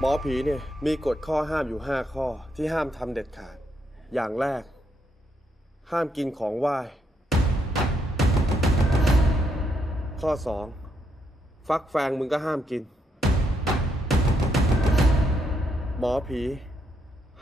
หมอผีเนี่ยมีกฎข้อห้ามอยู่ห้าข้อที่ห้ามทำเด็ดขาด อย่างแรก ห้ามกินของไหว้ ข้อสองฟักแฟงมึงก็ห้ามกิน หมอผี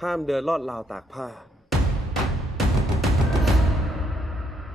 ห้ามเดินลอดราวตากผ้า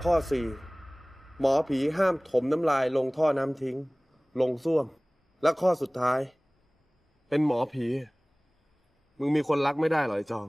ข้อสี่หมอผีห้ามถมน้ำลายลงท่อน้ำทิ้ง ลงส้วม และข้อสุดท้าย เป็นหมอผี มึงมีคนรักไม่ได้เหรอไอ้จอง